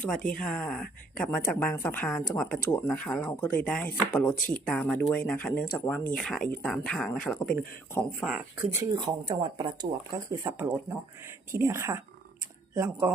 สวัสดีค่ะ กลับมาจากบางสะพานจังหวัดประจวบนะคะ เราก็เลยได้สับปะรดฉีกตามาด้วยนะคะ เนื่องจากว่ามีขายอยู่ตามทางนะคะแล้วก็เป็นของฝากขึ้นชื่อของจังหวัดประจวบก็คือสับปะรดเนาะทีเนี้ยค่ะ เราก็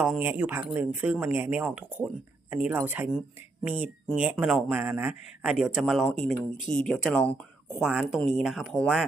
ลองแงะอยู่พักหนึ่งซึ่งมันแงะไม่ออกทุกคน อันนี้เราใช้มีดแงะมันออกมานะอะเดี๋ยวจะมาลองอีกหนึ่งวิธีเดี๋ยวจะลองคว้านตรงนี้นะคะ เพราะว่า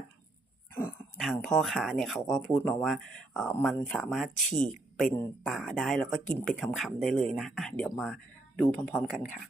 ทางพ่อค้าเนี่ยเขาก็พูดมาว่าเออมันสามารถฉีกเป็นตาได้แล้วก็กินเป็นคำๆได้เลยนะอะเดี๋ยวมาดูพร้อมๆกันค่ะ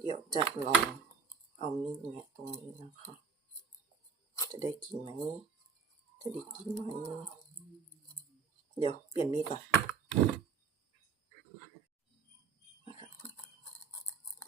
เดี๋ยวจะลองเอามีดเนี่ยตรงนี้นะคะ จะได้กินไหมจะได้กินไหมเดี๋ยวเปลี่ยนมีดก่อน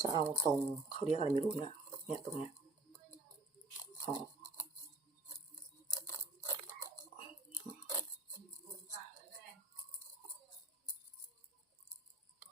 จะเอาตรงเขาเรียกอะไรไม่รู้เนี่ยเนี่ยตรงเนี้ย ออก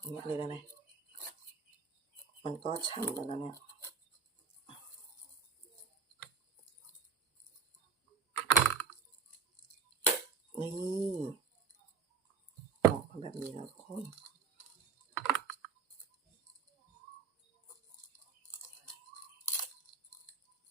อย่างเงี้ยเลยได้ไหมมันก็ช่ำแล้วนะเนี่ยนี่ออกมาแบบนี้แล้วทุกคน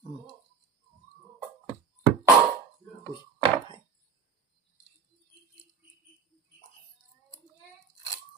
อืม อุ้ยขออภัย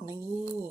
นี่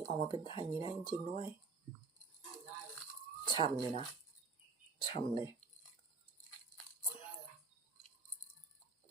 ออกมาเป็นทางนี้ได้จริงๆด้วยช่ำเลยนะช่ำเลย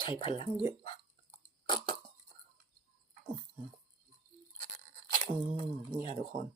ใช้พลังเยอะว่ะอือหืออืมนี่ค่ะทุกคน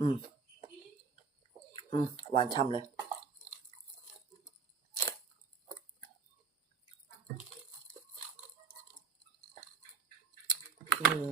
อืม อืม หวานช่ำเลย มือ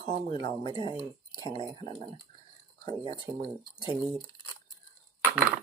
ข้อมือเราไม่ได้แข็งแรงขนาดนั้นนะขออนุญาตใช้มือใช้มีดอืม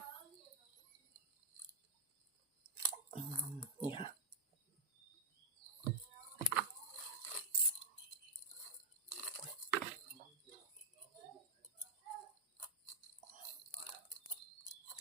อืมนี่ค่ะ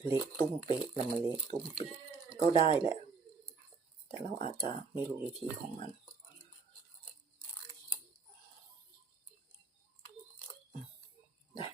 เละตุ้มเป๊ะแล้วมันเละตุ้มเป๊ะก็ได้แหละ แต่เราอาจจะไม่รู้วิธีของมัน ได้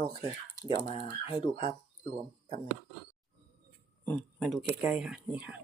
โอเค เดี๋ยวมาให้ดูภาพรวมกันหนึ่งมาดูใกล้ๆค่ะ นี่ค่ะ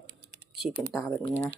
ฉีกเป็นตาแบบนี้นะ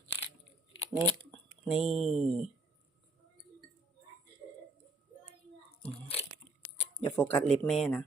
นี่ นี่อืมอย่าโฟกัสเล็บแม่นะ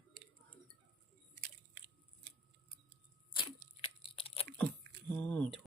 อืม